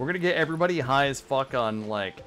We're gonna get everybody high as fuck on like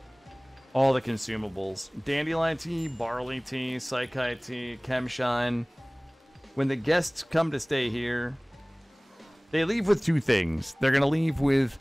all the consumables. Dandelion tea, barley tea, Psychite tea, Chemshine. When the guests come to stay here, they leave with two things. They're gonna leave with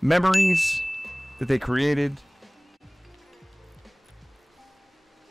memories that they created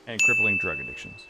and crippling drug addictions.